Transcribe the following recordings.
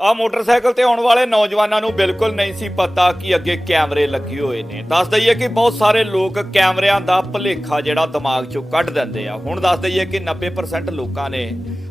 ਆ ਮੋਟਰਸਾਈਕਲ ਤੇ ਆਉਣ ਵਾਲੇ ਨੌਜਵਾਨਾਂ ਨੂੰ ਬਿਲਕੁਲ ਨਹੀਂ ਸੀ ਪਤਾ ਕਿ ਅੱਗੇ ਕੈਮਰੇ ਲੱਗੇ ਹੋਏ ਨੇ। ਦੱਸ ਦਈਏ ਕਿ ਬਹੁਤ ਸਾਰੇ ਲੋਕ ਕੈਮਰਿਆਂ ਦਾ ਭੁਲੇਖਾ ਜਿਹੜਾ ਦਿਮਾਗ ਚੋਂ ਕੱਢ ਦਿੰਦੇ ਆ। ਹੁਣ ਦੱਸ ਦਈਏ ਕਿ 90% ਲੋਕਾਂ ਨੇ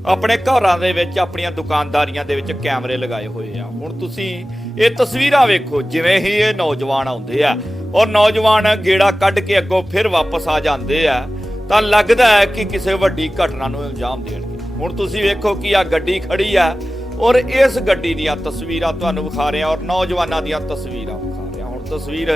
ਆਪਣੇ ਘਰਾਂ ਦੇ ਵਿੱਚ, ਆਪਣੀਆਂ ਦੁਕਾਨਦਾਰੀਆਂ ਦੇ ਵਿੱਚ ਕੈਮਰੇ ਲਗਾਏ ਹੋਏ ਆ। ਹੁਣ ਤੁਸੀਂ ਇਹ ਤਸਵੀਰਾਂ ਵੇਖੋ, ਜਿਵੇਂ ਹੀ ਇਹ ਨੌਜਵਾਨ ਆਉਂਦੇ ਆ ਔਰ ਨੌਜਵਾਨ ਗੇੜਾ ਕੱਢ ਕੇ ਅੱਗੋਂ ਫਿਰ ਵਾਪਸ ਆ ਜਾਂਦੇ ਆ, ਤਾਂ ਲੱਗਦਾ ਹੈ ਕਿ ਕਿਸੇ ਵੱਡੀ ਘਟਨਾ ਨੂੰ ਇਲਜ਼ਾਮ ਦੇਣਗੇ। ਹੁਣ ਤੁਸੀਂ ਵੇਖੋ ਕਿ ਆ ਗੱਡੀ ਖੜੀ ਆ ਔਰ ਇਸ ਗੱਡੀ ਦੀਆਂ ਤਸਵੀਰਾਂ ਤੁਹਾਨੂੰ ਵਿਖਾ ਰਿਹਾ ਔਰ ਨੌਜਵਾਨਾਂ ਦੀਆਂ ਤਸਵੀਰਾਂ ਵਿਖਾ ਰਿਹਾ। ਹੁਣ ਤਸਵੀਰ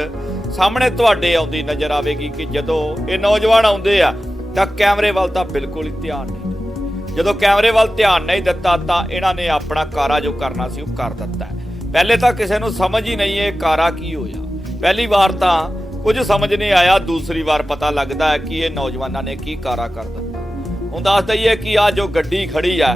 ਸਾਹਮਣੇ ਤੁਹਾਡੇ ਆਉਂਦੀ ਨਜ਼ਰ ਆਵੇਗੀ ਕਿ ਜਦੋਂ ਇਹ ਨੌਜਵਾਨ ਆਉਂਦੇ ਆ, ਤਾਂ ਕੈਮਰੇ ਵੱਲ ਤਾਂ ਬਿਲਕੁਲ ਹੀ ਧਿਆਨ ਨਹੀਂ ਦਿੰਦੇ। ਜਦੋਂ ਕੈਮਰੇ ਵੱਲ ਧਿਆਨ ਨਹੀਂ ਦਿੱਤਾ, ਤਾਂ ਇਹਨਾਂ ਨੇ ਆਪਣਾ ਕਾਰਾ ਜੋ ਕਰਨਾ ਸੀ, ਉਹ ਕਰ ਦਿੱਤਾ ਪਹਿਲੇ ਤਾਂ ਕਿਸੇ ਨੂੰ ਸਮਝ ਹੀ ਨਹੀਂ ਇਹ ਕਾਰਾ ਕੀ ਹੋਇਆ। ਪਹਿਲੀ ਵਾਰ ਤਾਂ ਕੁਝ ਸਮਝ ਨਹੀਂ ਆਇਆ, ਦੂਸਰੀ ਵਾਰ ਪਤਾ ਲੱਗਦਾ ਹੈ ਕਿ ਇਹ ਨੌਜਵਾਨਾਂ ਨੇ ਕੀ ਕਾਰਾ ਕਰ ਦਿੱਤਾ। ਹੁਣ ਦੱਸ ਦਈਏ ਕਿ ਆ ਜੋ ਗੱਡੀ ਖੜੀ ਆ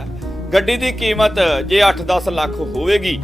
ਗੱਡੀ ਦੀ ਕੀਮਤ ਜੇ 8-10 ਲੱਖ ਹੋਵੇਗੀ,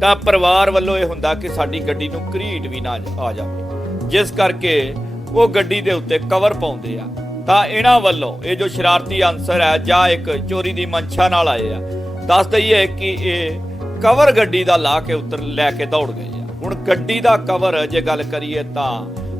ਤਾਂ ਪਰਿਵਾਰ ਵੱਲੋਂ ਇਹ ਹੁੰਦਾ ਕਿ ਸਾਡੀ ਗੱਡੀ ਨੂੰ ਘਰੀਟ ਵੀ ਨਾ ਆ ਜਾਵੇ। ਜਿਸ ਕਰਕੇ ਉਹ ਗੱਡੀ ਦੇ ਉੱਤੇ ਕਵਰ ਪਾਉਂਦੇ ਆ। ਤਾਂ ਇਹਨਾਂ ਵੱਲੋਂ ਇਹ ਜੋ ਸ਼ਰਾਰਤੀ ਅਨਸਰ ਹੈ ਜਾਂ ਇੱਕ ਚੋਰੀ ਦੀ ਮਨਸ਼ਾ ਨਾਲ ਆਏ ਆ, ਦੱਸ ਦਈਏ ਕਿ ਇਹ ਕਵਰ ਗੱਡੀ ਦਾ ਲਾ ਕੇ ਉੱਤਰ ਲੈ ਕੇ ਦੌੜ ਗਏ ਆ। ਹੁਣ ਗੱਡੀ ਦਾ ਕਵਰ ਜੇ ਗੱਲ ਕਰੀਏ ਤਾਂ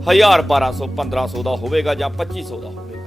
1000 1200 1500 ਦਾ ਹੋਵੇਗਾ ਜਾਂ 2500 ਦਾ ਹੋਵੇਗਾ।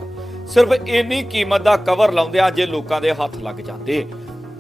ਸਿਰਫ ਇੰਨੀ ਕੀਮਤ ਦਾ ਕਵਰ ਲਾਉਂਦਿਆਂ ਜੇ ਲੋਕਾਂ ਦੇ ਹੱਥ ਲੱਗ ਜਾਂਦੇ।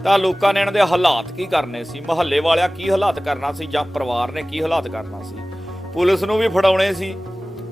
ਤਾਂ ਲੋਕਾਂ ਨੇ ਇਹਨਾਂ ਦੇ ਹਾਲਾਤ ਕੀ ਕਰਨੇ ਸੀ? ਮਹੱਲੇ ਵਾਲਿਆਂ ਕੀ ਹਾਲਾਤ ਕਰਨਾ ਸੀ ਜਾਂ ਪਰਿਵਾਰ ਨੇ ਕੀ ਹਾਲਾਤ ਕਰਨਾ ਸੀ? ਪੁਲਿਸ ਨੂੰ ਵੀ ਫੜਾਉਣੇ ਸੀ,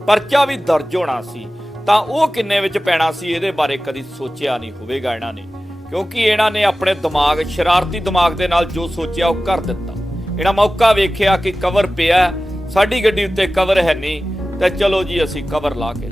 ਪਰਚਾ ਵੀ ਦਰਜ ਹੋਣਾ ਸੀ। ਤਾਂ ਉਹ ਕਿੰਨੇ ਵਿੱਚ ਪੈਣਾ ਸੀ ਇਹਦੇ ਬਾਰੇ ਕਦੀ ਸੋਚਿਆ ਨਹੀਂ ਹੋਵੇਗਾ ਇਹਨਾਂ ਨੇ। ਕਿਉਂਕਿ ਇਹਨਾਂ ਨੇ ਆਪਣੇ ਦਿਮਾਗ, ਸ਼ਰਾਰਤੀ ਦਿਮਾਗ ਦੇ ਨਾਲ ਜੋ ਸੋਚਿਆ ਉਹ ਕਰ ਦਿੱਤਾ। ਇਹਨਾਂ ਮੌਕਾ ਵੇਖਿਆ ਕਿ ਕਵਰ ਪਿਆ, ਸਾਡੀ ਗੱਡੀ ਉੱਤੇ ਕਵਰ ਹੈ ਨਹੀਂ, ਤਾਂ ਚਲੋ ਜੀ ਅਸੀਂ ਕਵਰ ਲਾ ਕੇ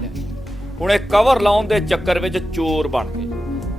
ਹੁਣ ਇਹ ਕਵਰ ਲਾਉਣ ਦੇ ਚੱਕਰ ਵਿੱਚ ਚੋਰ ਬਣ ਗਏ।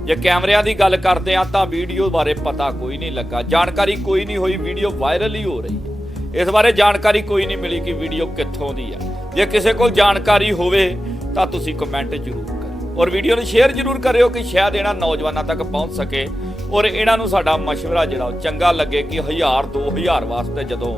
ਜੇ ਕੈਮਰਿਆਂ ਦੀ ਗੱਲ ਕਰਦੇ ਆ ਤਾਂ ਵੀਡੀਓ ਬਾਰੇ ਪਤਾ ਕੋਈ ਨਹੀਂ ਲੱਗਾ। ਜਾਣਕਾਰੀ ਕੋਈ ਨਹੀਂ ਹੋਈ, ਵੀਡੀਓ ਵਾਇਰਲ ਹੀ ਹੋ ਰਹੀ ਹੈ। ਇਸ ਬਾਰੇ ਜਾਣਕਾਰੀ ਕੋਈ ਨਹੀਂ ਮਿਲੀ ਕਿ ਵੀਡੀਓ ਕਿੱਥੋਂ ਦੀ ਆ ਜੇ ਕਿਸੇ ਕੋਲ ਜਾਣਕਾਰੀ ਹੋਵੇ ਤਾਂ ਤੁਸੀਂ ਕਮੈਂਟ ਜ਼ਰੂਰ ਕਰਿਓ। ਔਰ ਵੀਡੀਓ ਨੂੰ ਸ਼ੇਅਰ ਜ਼ਰੂਰ ਕਰਿਓ ਕਿ ਸ਼ਾਇਦ ਇਹਨਾਂ ਨੌਜਵਾਨਾਂ ਤੱਕ ਪਹੁੰਚ ਸਕੇ ਔਰ ਇਹਨਾਂ ਨੂੰ ਸਾਡਾ ਮਸ਼ਵਰਾ ਜਿਹੜਾ ਉਹ ਚੰਗਾ ਲੱਗੇ ਕਿ 1000 2000 ਵਾਸਤੇ ਜਦੋਂ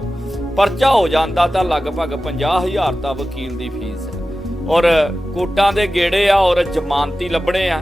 ਪਰਚਾ ਹੋ ਜਾਂਦਾ ਤਾਂ ਲਗਭਗ 50000 ਤਾਂ ਵਕੀਲ ਦੀ ਫੀਸ ਹੈ। ਔਰ ਕੋਟਾਂ ਦੇ ਗੇੜੇ ਆ ਔਰ ਜ਼ਮਾਨਤੀ ਲੱਭਣੇ ਆ,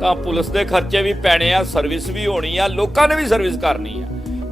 ਤਾਂ ਪੁਲਿਸ ਦੇ ਖਰਚੇ ਵੀ ਪੈਣੇ ਆ, ਸਰਵਿਸ ਵੀ ਹੋਣੀ ਆ, ਲੋਕਾਂ ਨੇ ਵੀ ਸਰਵਿਸ ਕਰਨੀ ਆ।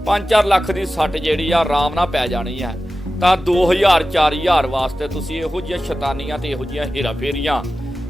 5-4 ਲੱਖ ਦੀ ਸੱਟ ਜਿਹੜੀ ਆ, ਆਰਾਮ ਨਾਲ ਪੈ ਜਾਣੀ ਆ। ਤਾਂ 2000 4000 ਵਾਸਤੇ ਤੁਸੀਂ ਇਹੋ ਜਿਹੀਆਂ ਸ਼ੈਤਾਨੀਆਂ ਤੇ ਇਹੋ ਜਿਹੀਆਂ ਹੇਰਾਫੇਰੀਆਂ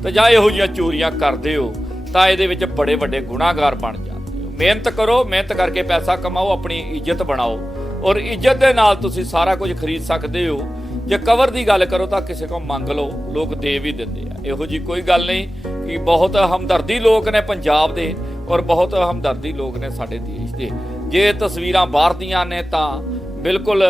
ਤੇ ਜਾਂ ਇਹੋ ਜਿਹੀਆਂ ਚੋਰੀਆਂ ਕਰਦੇ ਹੋ, ਤਾਂ ਇਹਦੇ ਵਿੱਚ ਬੜੇ ਵੱਡੇ ਗੁਨਾਹਗਾਰ ਬਣ ਜਾਂਦੇ ਹੋ। ਮਿਹਨਤ ਕਰੋ, ਮਿਹਨਤ ਕਰਕੇ ਪੈਸਾ ਕਮਾਓ, ਆਪਣੀ ਇੱਜ਼ਤ ਬਣਾਓ। ਔਰ ਇੱਜ਼ਤ ਦੇ ਨਾਲ ਤੁਸੀਂ ਸਾਰਾ ਕੁਝ ਖਰੀਦ ਸਕਦੇ ਹੋ। ਜੇ ਕਵਰ ਦੀ ਗੱਲ ਕਰੋ ਤਾਂ ਕਿਸੇ ਕੋਲ ਮੰਗ ਲਓ, ਲੋਕ ਦੇ ਵੀ ਦਿੰਦੇ ਆ। ਇਹੋ ਜੀ ਕੋਈ ਗੱਲ ਨਹੀਂ ਕਿ ਬਹੁਤ ਹਮਦਰਦੀ ਲੋਕ ਨੇ ਪੰਜਾਬ ਦੇ ਔਰ ਬਹੁਤ ਹਮਦਰਦੀ ਲੋਕ ਨੇ ਸਾਡੇ ਦੇਸ਼ ਦੇ। ਜੇ ਇਹ ਤਸਵੀਰਾਂ ਬਾਹਰ ਦੀਆਂ ਨੇ ਤਾਂ ਬਿਲਕੁਲ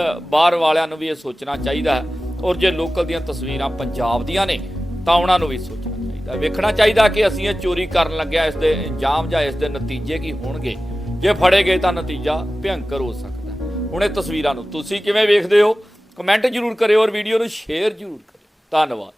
ਬਾਹਰ ਵਾਲਿਆਂ ਨੂੰ ਵੀ ਇਹ ਸੋਚਣਾ ਚਾਹੀਦਾ ਔਰ ਜੇ ਲੋਕਲ ਦੀਆਂ ਤਸਵੀਰਾਂ ਪੰਜਾਬ ਦੀਆਂ ਨੇ, ਤਾਂ ਉਹਨਾਂ ਨੂੰ ਵੀ ਸੋਚਣਾ ਚਾਹੀਦਾ ਵੇਖਣਾ ਚਾਹੀਦਾ ਕਿ ਅਸੀਂ ਇਹ ਚੋਰੀ ਕਰਨ ਲੱਗਿਆ, ਇਸ ਦੇ ਇੰਜਾਮ ਜਾਂ ਇਸ ਦੇ ਨਤੀਜੇ ਕੀ ਹੋਣਗੇ। ਜੇ ਫੜੇ ਗਏ ਤਾਂ ਨਤੀਜਾ ਭਿਅੰਕਰ ਹੋ ਸਕਦਾ ਹੁਣ ਇਹ ਤਸਵੀਰਾਂ ਨੂੰ ਤੁਸੀਂ ਕਿਵੇਂ ਵੇਖਦੇ ਹੋ? ਕਮੈਂਟ ਜ਼ਰੂਰ ਕਰਿਓ ਔਰ ਵੀਡੀਓ ਨੂੰ ਸ਼ੇਅਰ ਜ਼ਰੂਰ ਕਰਿਓ। ਧੰਨਵਾਦ।